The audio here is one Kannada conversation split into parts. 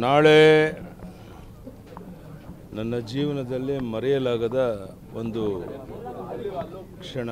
ನಾಳೆ ನನ್ನ ಜೀವನದಲ್ಲಿ ಮರೆಯಲಾಗದ ಒಂದು ಕ್ಷಣ.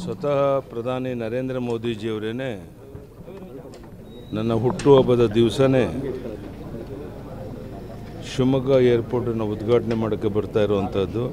ಸ್ವತಃ ಪ್ರಧಾನಿ ನರೇಂದ್ರ ಮೋದಿಜಿಯವರೇನೆ ನನ್ನ ಹುಟ್ಟುಹಬ್ಬದ ದಿವಸನೇ ಶಿವಮೊಗ್ಗ ಏರ್ಪೋರ್ಟನ್ನು ಉದ್ಘಾಟನೆ ಮಾಡೋಕ್ಕೆ ಬರ್ತಾ ಇರುವಂಥದ್ದು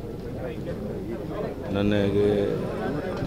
ನನಗೆ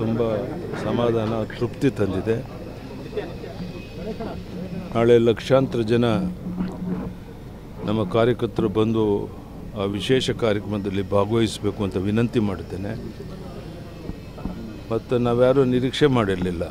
ತುಂಬ ಸಮಾಧಾನ, ತೃಪ್ತಿ ತಂದಿದೆ. ನಾಳೆ ಲಕ್ಷಾಂತರ ಜನ ನಮ್ಮ ಕಾರ್ಯಕರ್ತರು ಬಂದು ಆ ವಿಶೇಷ ಕಾರ್ಯಕ್ರಮದಲ್ಲಿ ಭಾಗವಹಿಸಬೇಕು ಅಂತ ವಿನಂತಿ ಮಾಡ್ತೇನೆ ಮತ್ತು ನಾವ್ಯಾರೂ ನಿರೀಕ್ಷೆ ಮಾಡಿರಲಿಲ್ಲ.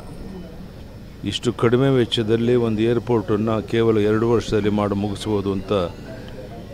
ಇಷ್ಟು ಕಡಿಮೆ ವೆಚ್ಚದಲ್ಲಿ ಒಂದು ಏರ್ಪೋರ್ಟನ್ನು ಕೇವಲ ಎರಡು ವರ್ಷದಲ್ಲಿ ಮಾಡಿ ಮುಗಿಸ್ಬೋದು ಅಂತ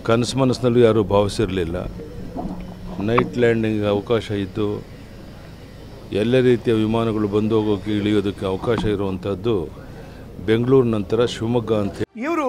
ಕನಸು ಮನಸ್ಸಿನಲ್ಲೂ ಯಾರೂ ಭಾವಿಸಿರಲಿಲ್ಲ. ನೈಟ್ ಲ್ಯಾಂಡಿಂಗ್ ಅವಕಾಶ ಇದ್ದು, ಎಲ್ಲ ರೀತಿಯ ವಿಮಾನಗಳು ಬಂದು ಹೋಗೋಕ್ಕೆ ಇಳಿಯೋದಕ್ಕೆ ಅವಕಾಶ ಇರುವಂಥದ್ದು ಬೆಂಗಳೂರು ನಂತರ ಶಿವಮೊಗ್ಗ ಅಂತ ಇವರು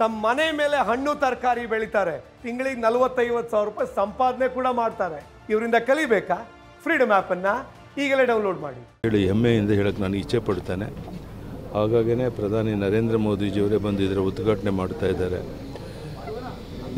ತಮ್ಮ ಮನೆ ಮೇಲೆ ಹಣ್ಣು ತರಕಾರಿ ಬೆಳಿತಾರೆ. ತಿಂಗಳಿಗೆ ನಲವತ್ತೈವತ್ತು ಸಾವಿರ ರೂಪಾಯಿ ಸಂಪಾದನೆ ಕೂಡ ಮಾಡ್ತಾರೆ. ಇವರಿಂದ ಕಲಿಬೇಕಾ? ಫ್ರೀಡಮ್ ಆ್ಯಪನ್ನು ಈಗಲೇ ಡೌನ್ಲೋಡ್ ಮಾಡಿ. ಹೇಳಿ ಹೆಮ್ಮೆಯಿಂದ ಹೇಳಕ್ಕೆ ನಾನು ಇಚ್ಛೆ ಪಡ್ತೇನೆ. ಹಾಗಾಗಿನೇ ಪ್ರಧಾನಿ ನರೇಂದ್ರ ಮೋದಿಜಿಯವರೇ ಬಂದು ಇದರ ಉದ್ಘಾಟನೆ ಮಾಡ್ತಾ ಇದ್ದಾರೆ.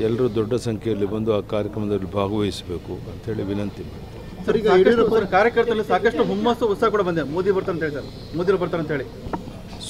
ಎಲ್ಲರೂ ದೊಡ್ಡ ಸಂಖ್ಯೆಯಲ್ಲಿ ಬಂದು ಆ ಕಾರ್ಯಕ್ರಮದಲ್ಲಿ ಭಾಗವಹಿಸಬೇಕು ಅಂತೇಳಿ ವಿನಂತಿ ಮಾಡ್ತೀನಿ. ಸರ್ ಈಗ ಯಡಿಯೂರಪ್ಪ ಕಾರ್ಯಕರ್ತರಲ್ಲಿ ಸಾಕಷ್ಟು ಹುಮ್ಮಸ್ಸು ಉತ್ಸಾಹ ಕೂಡ ಬಂದೆ ಮೋದಿ ಬರ್ತಾರೆ ಅಂತ ಹೇಳ್ತಾರೆ. ಸರ್ ಮೋದಿ ಬರ್ತಾರೆ ಅಂತ ಹೇಳಿ.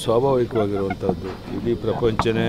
ಸ್ವಾಭಾವಿಕವಾಗಿರುವಂಥದ್ದು. ಇಡೀ ಪ್ರಪಂಚನೇ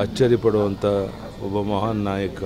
ಆಶ್ಚರ್ಯ ಪಡುವಂಥ ಒಬ್ಬ ಮಹಾನ್ ನಾಯಕ,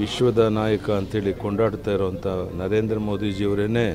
ವಿಶ್ವದ ನಾಯಕ ಅಂತೇಳಿ ಕೊಂಡಾಡ್ತಾ ಇರುವಂಥ ನರೇಂದ್ರ ಮೋದಿಜಿಯವರೇ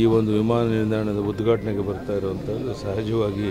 ಈ ಒಂದು ವಿಮಾನ ನಿಲ್ದಾಣದ ಉದ್ಘಾಟನೆಗೆ ಬರ್ತಾ ಇರುವಂಥದ್ದು ಸಹಜವಾಗಿ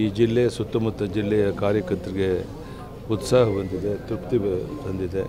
ಈ ಜಿಲ್ಲೆ, ಸುತ್ತಮುತ್ತ ಜಿಲ್ಲೆಯ ಕಾರ್ಯಕರ್ತರಿಗೆ ಉತ್ಸಾಹ ಬಂದಿದೆ, ತೃಪ್ತಿ ಬಂದಿದೆ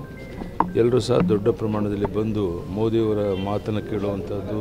ಎಲ್ಲರೂ ಸಹ ದೊಡ್ಡ ಪ್ರಮಾಣದಲ್ಲಿ ಬಂದು ಮೋದಿಯವರ ಮಾತನ್ನು ಕೇಳುವಂಥದ್ದು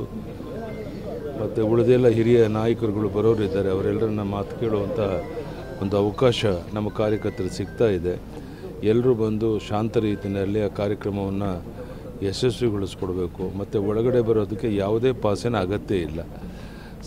ಮತ್ತು ಉಳಿದೆಲ್ಲ ಹಿರಿಯ ನಾಯಕರುಗಳು ಬರೋರಿದ್ದಾರೆ ಅವರೆಲ್ಲರನ್ನ ಮಾತು ಕೇಳುವಂಥ ಒಂದು ಅವಕಾಶ ನಮ್ಮ ಕಾರ್ಯಕರ್ತರು ಸಿಗ್ತಾ ಇದೆ. ಎಲ್ಲರೂ ಬಂದು ಶಾಂತ ರೀತಿಯಲ್ಲಿ ಆ ಕಾರ್ಯಕ್ರಮವನ್ನು ಯಶಸ್ವಿಗೊಳಿಸ್ಕೊಡ್ಬೇಕು. ಮತ್ತು ಒಳಗಡೆ ಬರೋದಕ್ಕೆ ಯಾವುದೇ ಪಾಸಿನ ಅಗತ್ಯ ಇಲ್ಲ.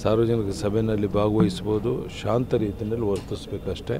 ಸಾರ್ವಜನಿಕ ಸಭೆಯಲ್ಲಿ ಭಾಗವಹಿಸ್ಬೋದು, ಶಾಂತ ರೀತಿಯಲ್ಲಿ ವರ್ತಿಸ್ಬೇಕಷ್ಟೇ.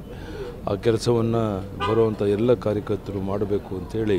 ಆ ಕೆಲಸವನ್ನು ಬರುವಂಥ ಎಲ್ಲ ಕಾರ್ಯಕರ್ತರು ಮಾಡಬೇಕು ಅಂಥೇಳಿ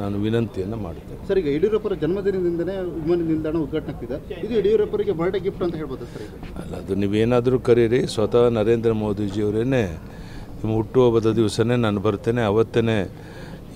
ನಾನು ವಿನಂತಿಯನ್ನು ಮಾಡ್ತೇನೆ ಸರ್ ಈಗ ಯಡಿಯೂರಪ್ಪರ ಜನ್ಮದಿನದಿಂದನೇ ವಿಮಾನ ನಿಲ್ದಾಣ ಉದ್ಘಾಟನೆ ಆಗ್ತಿದೆ. ಇದು ಯಡಿಯೂರಪ್ಪರಿಗೆ ಬರ್ಡೇ ಗಿಫ್ಟ್ ಅಂತ ಹೇಳ್ಬೋದು ಸರ್ ಅಲ್ಲ ಅದು ನೀವೇನಾದರೂ ಕರೀರಿ. ಸ್ವತಃ ನರೇಂದ್ರ ಮೋದಿಜಿಯವರೇ ನಿಮ್ಮ ಹುಟ್ಟುಹಬ್ಬದ ದಿವಸನೇ ನಾನು ಬರ್ತೇನೆ. ಅವತ್ತೇ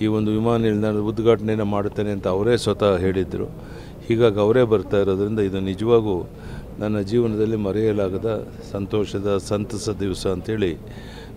ಈ ಒಂದು ವಿಮಾನ ನಿಲ್ದಾಣದ ಉದ್ಘಾಟನೆಯನ್ನು ಮಾಡುತ್ತೇನೆ ಅಂತ ಅವರೇ ಸ್ವತಃ ಹೇಳಿದರು. ಹೀಗಾಗಿ ಅವರೇ ಬರ್ತಾ ಇರೋದ್ರಿಂದ ಇದು ನಿಜವಾಗೂ ನನ್ನ ಜೀವನದಲ್ಲಿ ಮರೆಯಲಾಗದ ಸಂತೋಷದ ಸಂತಸ ದಿವಸ ಅಂಥೇಳಿ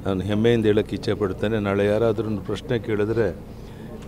ನಾನು ಹೆಮ್ಮೆಯಿಂದ ಹೇಳೋಕ್ಕೆ ಇಚ್ಛೆ ಪಡ್ತೇನೆ. ನಾಳೆ ಯಾರಾದರೂ ಪ್ರಶ್ನೆ ಕೇಳಿದ್ರೆ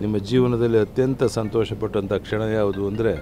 ನಿಮ್ಮ ಜೀವನದಲ್ಲಿ ಅತ್ಯಂತ ಸಂತೋಷಪಟ್ಟಂಥ ಕ್ಷಣ ಯಾವುದು ಅಂದರೆ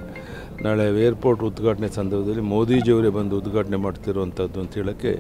ನಾಳೆ ಏರ್ಪೋರ್ಟ್ ಉದ್ಘಾಟನೆ ಸಂದರ್ಭದಲ್ಲಿ ಮೋದಿಜಿಯವರೇ ಬಂದು ಉದ್ಘಾಟನೆ ಮಾಡ್ತಿರುವಂಥದ್ದು ಅಂತ ಹೇಳೋಕ್ಕೆ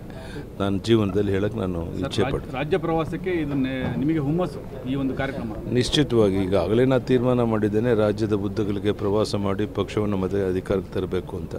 ನಾನು ಜೀವನದಲ್ಲಿ ಹೇಳಕ್ಕೆ ನಾನು ಇಚ್ಛೆ ಪಡ್ತೀನಿ. ರಾಜ್ಯ ಪ್ರವಾಸಕ್ಕೆ ಇದನ್ನೇ ನಿಮಗೆ ಹುಮ್ಮಸ್ಸು ಈ ಒಂದು ಕಾರ್ಯಕ್ರಮ? ನಿಶ್ಚಿತವಾಗಿ ಈಗಾಗಲೇ ನಾನು ತೀರ್ಮಾನ ಮಾಡಿದ್ದೇನೆ ರಾಜ್ಯದ ಬುದ್ಧಗಳಿಗೆ ಪ್ರವಾಸ ಮಾಡಿ ಪಕ್ಷವನ್ನು ಮತ್ತೆ ಅಧಿಕಾರಕ್ಕೆ ತರಬೇಕು ಅಂತ.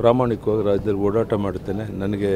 ಪ್ರಾಮಾಣಿಕವಾಗಿ ರಾಜ್ಯದಲ್ಲಿ ಓಡಾಟ ಮಾಡ್ತೇನೆ ನನಗೆ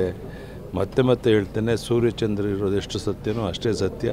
ಮತ್ತೆ ಮತ್ತೆ ಹೇಳ್ತೇನೆ ಸೂರ್ಯಚಂದ್ರ ಇರೋದು ಎಷ್ಟು ಸತ್ಯನೋ ಅಷ್ಟೇ ಸತ್ಯ.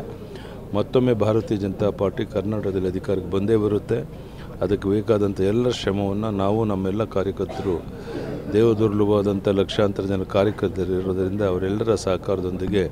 ಮತ್ತೊಮ್ಮೆ ಭಾರತೀಯ ಜನತಾ ಪಾರ್ಟಿ ಕರ್ನಾಟಕದಲ್ಲಿ ಅಧಿಕಾರಕ್ಕೆ ಬಂದೇ ಬರುತ್ತೆ. ಅದಕ್ಕೆ ಬೇಕಾದಂಥ ಎಲ್ಲ ಶ್ರಮವನ್ನು ನಾವು ನಮ್ಮೆಲ್ಲ ಕಾರ್ಯಕರ್ತರು, ದೇವದುರ್ಲಭವಾದಂಥ ಲಕ್ಷಾಂತರ ಜನ ಕಾರ್ಯಕರ್ತರು ಇರೋದರಿಂದ ಅವರೆಲ್ಲರ ಸಹಕಾರದೊಂದಿಗೆ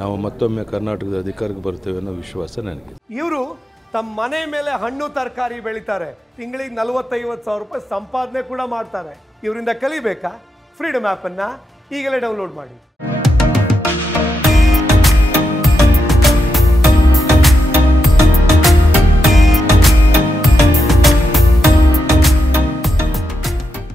ನಾವು ಮತ್ತೊಮ್ಮೆ ಕರ್ನಾಟಕದ ಅಧಿಕಾರಕ್ಕೆ ಬರ್ತೇವೆ ಅನ್ನೋ ವಿಶ್ವಾಸ ನನಗೆ ಇವರು ತಮ್ಮ ಮನೆ ಮೇಲೆ ಹಣ್ಣು ತರಕಾರಿ ಬೆಳಿತಾರೆ. ತಿಂಗಳಿಗೆ ನಲವತ್ತೈವತ್ತು ಸಾವಿರ ರೂಪಾಯಿ ಸಂಪಾದನೆ ಕೂಡ ಮಾಡ್ತಾರೆ. ಇವರಿಂದ ಕಲಿಬೇಕಾ? ಫ್ರೀಡಮ್ ಆ್ಯಪನ್ನು ಈಗಲೇ ಡೌನ್ಲೋಡ್ ಮಾಡಿ.